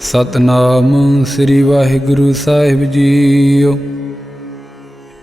ਸਤਨਾਮ ਸ੍ਰੀ ਵਾਹਿਗੁਰੂ ਸਾਹਿਬ ਜੀਓ।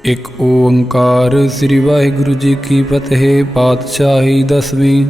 ਇੱਕ ਓੰਕਾਰ ਸ੍ਰੀ ਵਾਹਿਗੁਰੂ ਜੀ ਕੀ ਫਤਿਹ, ਪਾਤਸ਼ਾਹੀ ਦਸਵੀਂ।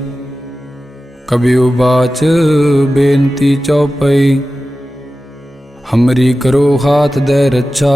ਕਬਿਓ ਬਾਚ ਬੇਨਤੀ ਚਉਪਈ ਹਮਰੀ ਕਰੋ ਹਾਥ ਦੇ ਰੱਛਾ,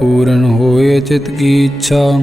ਪੂਰਨ ਹੋਏ ਚਿਤ ਕੀ ਇੱਛਾ।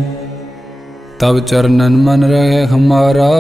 ਤਬ ਚਰਨਨ ਮਨ ਰਹੇ ਹਮਾਰਾ,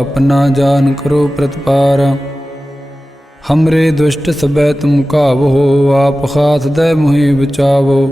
ਆਪਣਾ ਜਾਨ ਕਰੋ ਪ੍ਰਤਪਾਰਾ। ਹਮਰੇ ਦੁਸ਼ਟ ਸਬੈ ਤੁਮ ਕਾਵੋ ਆਪ ਖਾਸ ਦੈ ਮੁਹਿ ਬਚਾਵੋ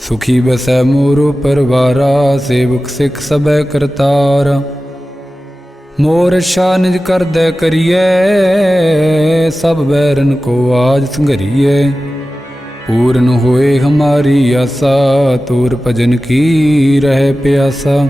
ਸੁਖੀ ਬਸੈ ਮੋਰੋ ਪਰਵਾਰਾ ਸੇਵਕ ਸਿੱਖ ਸਬੈ ਕਰਤਾਰ ਮੋਰ ਸ਼ਾਨਿਜ ਕਰਦੈ ਕਰੀਐ ਸਭ ਬੈਰਨ ਕੋ ਆਜ ਸੰਘਰੀਐ ਪੂਰਨ ਹੋਏ ਹਮਾਰੀ ਆਸਾ ਤੂਰ ਭਜਨ ਕੀ ਰਹਿ ਪਿਆਸਾ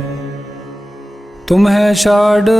ਤੁਮ ਹੈ ਛਾੜ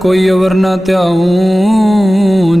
ਕੋਈ ਅਵਰ ਨਾ ਧਿਆਉ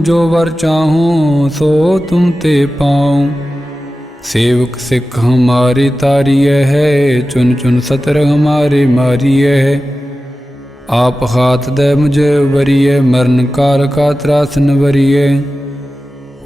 ਜੋ ਵਰ ਚਾਹੂੰ ਸੋ ਤੁਮ ਤੇ ਪਾਉ सेवक सिख हमारी तारिय है चुन चुन सतर हमारे मारिय है आप हाथ दे मुझे वरिय मरण काल का त्रासन वरिय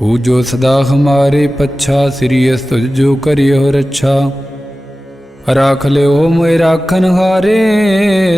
हु जो सदा हमारे पच्छा सिरियस तुझ जो करिय हो रच्छा राख ले हो मोए राखन हारे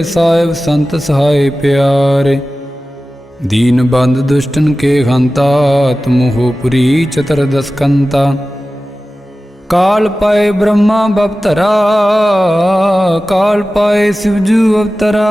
साहिब संत सहाय प्यारे दीन बंद दुष्टन के हंता तुमहोपुरी चतुर्दस्कंता काल पाए ब्रह्मा बपतरा काल पाए शिवजू अवतरा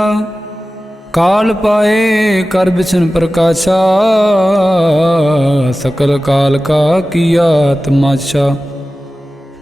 काल पाए कर बिछन प्रकाशा सकल काल का किया तमाशा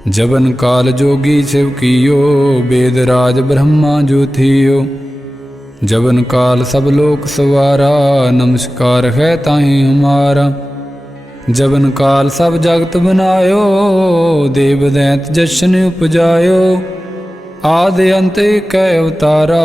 जबन काल जोगी शिव कियो वेदराज ब्रह्मा जो थियो ਜਬਨ ਕਾਲ ਸਭ ਲੋਕ ਸਵਾਰਾ, ਨਮਸਕਾਰ ਹੈ ਤਾਹੀ ਹਮਾਰਾ। ਜਬਨ ਕਾਲ ਸਭ ਜਗਤ ਬਨਾਇਓ, ਦੇਵ ਦੈਂਤ ਜਸ਼ਨ ਉਪਜਾਇਓ। ਆਦ ਅੰਤ ਕੈ ਅਵਤਾਰਾ,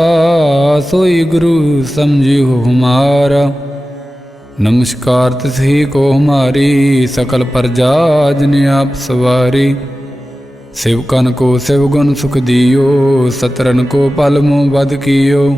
ਸੋਈ ਗੁਰੂ ਸਮਝਿਓ ਹਮਾਰਾ। ਨਮਸਕਾਰ ਤਿਸਹੀ ਕੋ ਹਮਾਰੀ, ਸਕਲ ਪ੍ਰਜਾ ਜਨ ਆਪ ਸਵਾਰੀ। ਸਿਵਕਨ ਕੋ ਸਿਵ ਗੁਣ ਸੁਖ ਦਿਓ ਸਤਰਨ ਕੋ ਪਲ ਮੋ ਬਦ ਕੀਓ।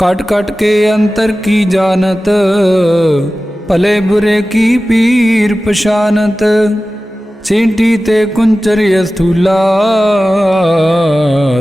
कट कट के अंतर की जानत भले बुरे की पीर पशानत चींटी ते कुंचर स्थूला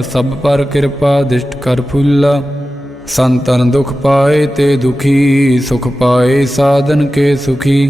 सब पर कृपा दिष्ट कर फूला। संतन दुख पाए ते दुखी, सुख पाए साधन के सुखी।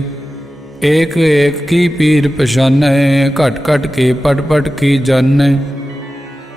एक एक की पीर पशाने घट घट के पट पट की जान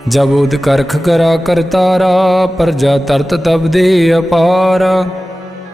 ਜਬ ਉਦ ਕਰਖ ਕਰਾ ਕਰਤਾਰਾ ਪ੍ਰਜਾ ਤਰਤ ਤਬ ਦੇ ਅਪਾਰ।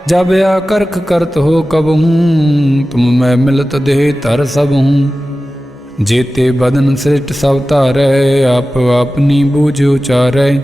ਜਬ ਆ ਕਰਖ ਕਰਤ ਹੋ ਕਬਹੂ, ਤੁਮ ਮੈਂ ਮਿਲਤ ਦੇ ਤਰ ਸਭ ਹੂੰ ਜੇਤੇ ਬਦਨ ਸ੍ਰਿਸ਼ਟ ਸਭ ਧਾਰੈ, ਆਪ ਆਪਨੀ ਬੂਝ ਉਚਾਰੈ।